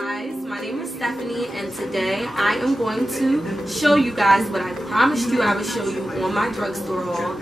guys, my name is Stephanie and today I am going to show you guys what I promised you I would show you on my drugstore haul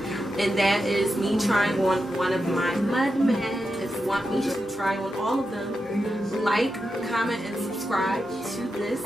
and that is me trying on one of my mud masks. If you want me to try on all of them, like, comment, and subscribe to this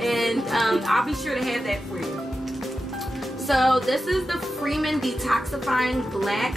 and um, I'll be sure to have that for you. So this is the Freeman Detoxifying Black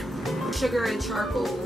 Sugar and Charcoal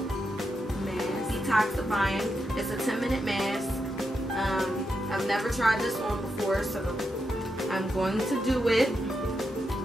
Mask. Detoxifying. It's a 10 minute mask. I've never tried this one before, so I'm going to do it.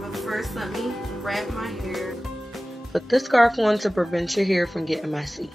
But first, let me wrap my hair. Put the scarf on to prevent your hair from getting messy.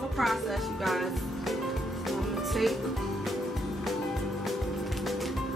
I'm process, you guys. I'm gonna take.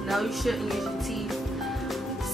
No, you shouldn't use your teeth.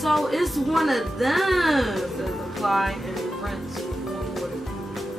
So it's one of them. It says apply and rinse with warm water.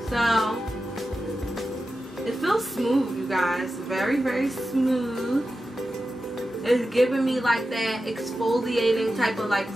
So it feels smooth, you guys. Very, very smooth. It's giving me like that exfoliating type of like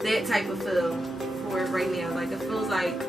that type of feel for it right now. Like it feels like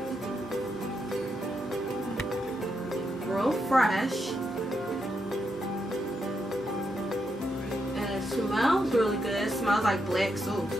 real fresh. And it smells really good. It smells like black soap. I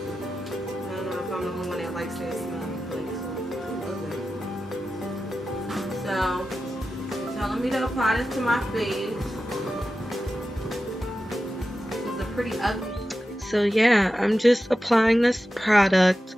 don't know if I'm the only one that likes that smell. So telling me to apply this to my face. This is a pretty ugly. So yeah, I'm just applying this product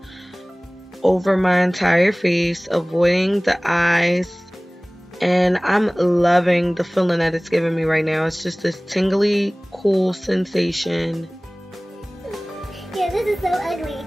over my entire face, avoiding the eyes. And I'm loving the feeling that it's giving me right now. It's just this tingly, cool sensation. Yeah, this is so ugly.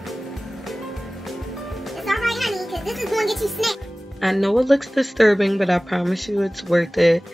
It's alright, honey, because this is going to get you snapped. I know it looks disturbing, but I promise you it's worth it.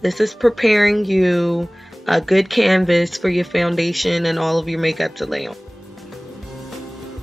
This is preparing you a good canvas for your foundation and all of your makeup to lay on.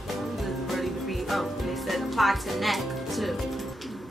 I'm just ready to be, oh, they said apply to neck too.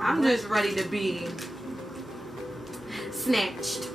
I'm just ready to be snatched.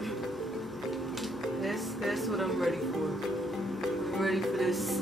That's, that's what I'm ready for. I'm ready for this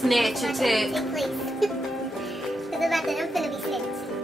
snatch attack. Take place. Because about to, I'm finna be snatched.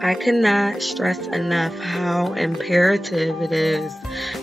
I cannot stress enough how imperative it is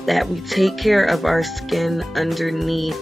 that we take care of our skin underneath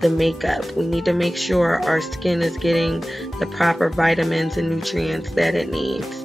the makeup. We need to make sure our skin is getting the proper vitamins and nutrients that it needs.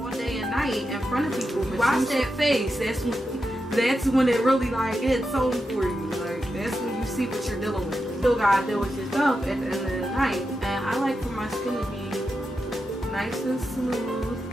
all day and night in front of people. Watch that face. That's when, that's when it really like hits home for you. Like that's when you see what you're dealing with. Still gotta deal with yourself at the end of the night. And I like for my skin to be nice and smooth.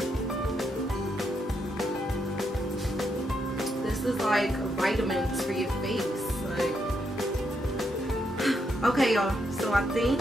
This is like vitamins for your face. Like okay, y'all. So I think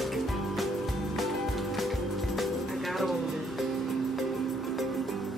I got it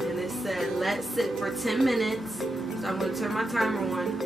and it said let sit for 10 minutes so I'm gonna turn my timer on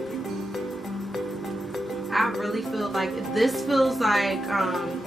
I really feel like this feels like um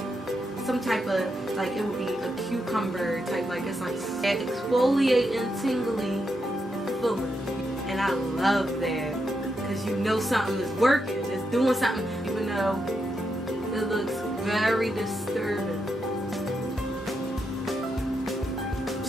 some type of like it would be a cucumber type like it's like exfoliating tingly feeling and I love that because you know something is working it's doing something even though it looks very disturbing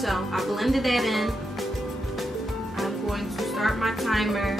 so I blended that in. I'm going to start my timer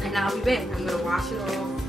and I'll be back. I'm going to wash it off.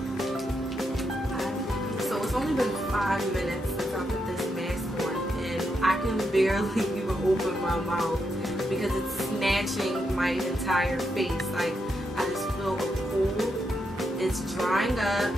So it's only been five minutes since I put this mask on and I can barely even open my mouth because it's snatching my entire face. Like I just feel pull. It's drying up.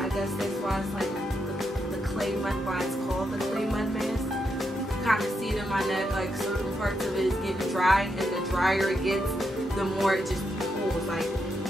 I guess that's why it's like the, the clay mud, why it's called the clay mud mask kind of see it in my neck like certain parts of it is getting dry and the drier it gets the more it just pulls like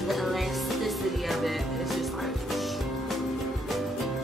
the elasticity of it is just like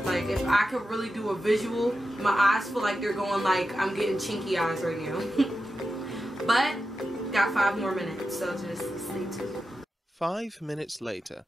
like if I could really do a visual my eyes feel like they're going like I'm getting chinky eyes right now but got five more minutes so just stay tuned Five minutes later.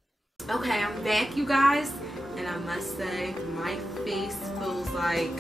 Okay, I'm back, you guys, and I must say, my face feels like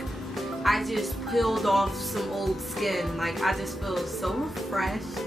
I just peeled off some old skin. Like, I just feel so refreshed,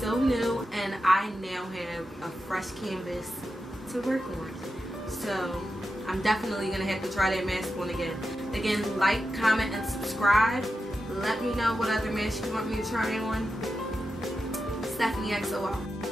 so new, and I now have a fresh canvas to work on. So, I'm definitely going to have to try that mask on again. Again, like, comment, and subscribe. Let me know what other mask you want me to try on. Stephanie XOL.